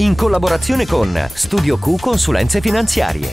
in collaborazione con Studio Q Consulenze Finanziarie.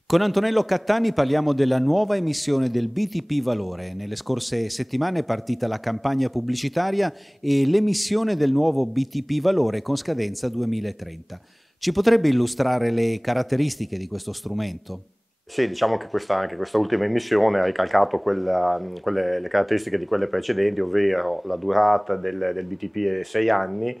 Con Antonello Cattani parliamo della nuova emissione del BTP Valore. Nelle scorse settimane è partita la campagna pubblicitaria e l'emissione del nuovo BTP Valore con scadenza 2030. Ci potrebbe illustrare le caratteristiche di questo strumento? Sì, diciamo che questa, anche questa ultima emissione ha ricalcato quella, quelle, le caratteristiche di quelle precedenti, ovvero la durata del, del BTP è 6 anni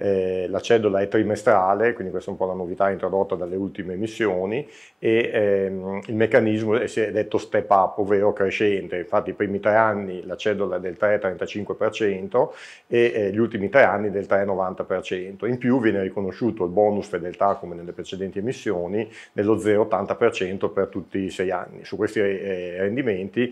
eh, la cedola è trimestrale, quindi questa è un po' la novità introdotta dalle ultime emissioni e ehm, il meccanismo si è detto step up, ovvero crescente, infatti i primi tre anni la cedola è del 3,35% e eh, gli ultimi tre anni del 3,90%. In più viene riconosciuto il bonus fedeltà come nelle precedenti emissioni dello 0,80% per tutti i sei anni. Su questi eh, rendimenti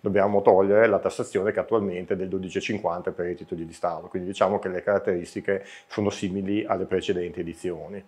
dobbiamo togliere la tassazione che attualmente è del 12,50 per i titoli di Stato, quindi diciamo che le caratteristiche sono simili alle precedenti edizioni.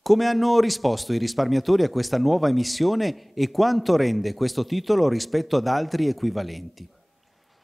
Come hanno risposto i risparmiatori a questa nuova emissione e quanto rende questo titolo rispetto ad altri equivalenti?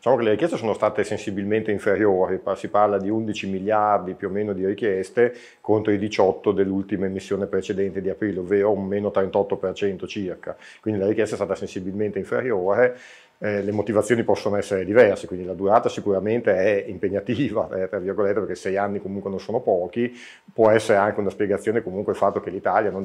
Diciamo che le richieste sono state sensibilmente inferiori, si parla di 11 miliardi più o meno di richieste contro i 18 dell'ultima emissione precedente di aprile, ovvero un meno 38% circa. Quindi la richiesta è stata sensibilmente inferiore eh, le motivazioni possono essere diverse, quindi la durata sicuramente è impegnativa, eh, tra virgolette, perché sei anni comunque non sono pochi, può essere anche una spiegazione comunque il fatto che l'Italia, non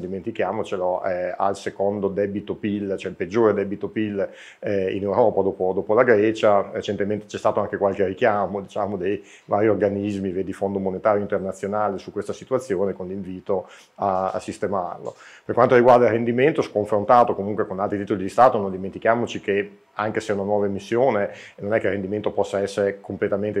dimentichiamocelo, eh, ha il secondo debito PIL, cioè il peggiore debito PIL eh, in Europa dopo, dopo, la Grecia, recentemente c'è stato anche qualche richiamo diciamo, dei vari organismi, vedi Fondo Monetario Internazionale, su questa situazione con l'invito a, a sistemarlo. Per quanto riguarda il rendimento, sconfrontato comunque con altri titoli di Stato, non dimentichiamoci che anche se è una nuova emissione, non è che il rendimento possa essere completamente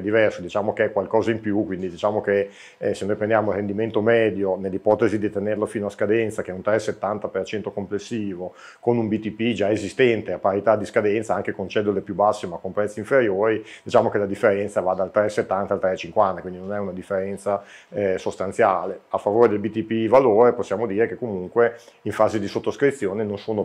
diverso, diciamo che è qualcosa in più, quindi diciamo che eh, se noi prendiamo il rendimento medio, nell'ipotesi di tenerlo fino a scadenza, che è un 3,70% complessivo, con un BTP già esistente a parità di scadenza, anche con cedole più basse ma con prezzi inferiori, diciamo che la differenza va dal 3,70 al 3,50, quindi non è una differenza eh, sostanziale. A favore del BTP valore possiamo dire che comunque in fase di sottoscrizione non sono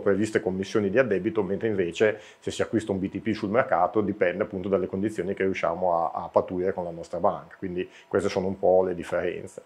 previste commissioni di addebito, mentre invece se si acquista un BTP sul mercato dipende appunto dalle condizioni che riusciamo a, a pattuire con la nostra banca, quindi queste sono un po' le differenze.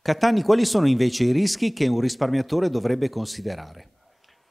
Cattani, quali sono invece i rischi che un risparmiatore dovrebbe considerare?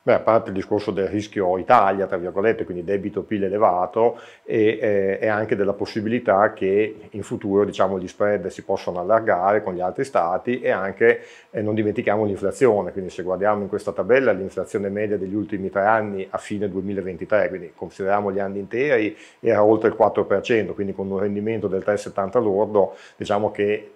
Beh, a parte il discorso del rischio Italia, tra virgolette, quindi debito PIL elevato, e, eh, e anche della possibilità che in futuro diciamo, gli spread si possano allargare con gli altri stati e anche eh, non dimentichiamo l'inflazione, quindi se guardiamo in questa tabella l'inflazione media degli ultimi tre anni a fine 2023, quindi consideriamo gli anni interi, era oltre il 4%, quindi con un rendimento del 3,70 lordo diciamo che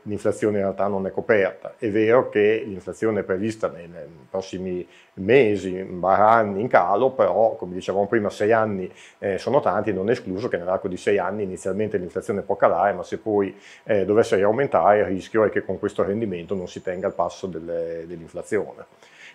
l'inflazione in realtà non è coperta. È vero che l'inflazione è prevista nei, nei prossimi mesi, anni in calo, però come dicevamo prima sei anni eh, sono tanti, non è escluso che nell'arco di sei anni inizialmente l'inflazione può calare, ma se poi eh, dovesse riaumentare il rischio è che con questo rendimento non si tenga il passo dell'inflazione.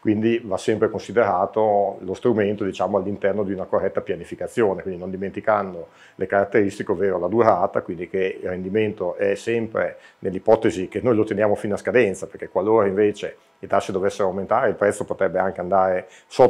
Quindi va sempre considerato lo strumento diciamo, all'interno di una corretta pianificazione, quindi non dimenticando le caratteristiche, ovvero la durata, quindi che il rendimento è sempre nell'ipotesi che noi lo teniamo fino a scadenza, perché qualora invece i tassi dovessero aumentare, il prezzo potrebbe anche andare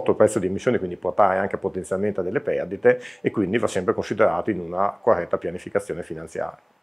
sotto il prezzo di emissione, quindi portare anche potenzialmente a delle perdite e quindi va sempre considerato in una corretta pianificazione finanziaria.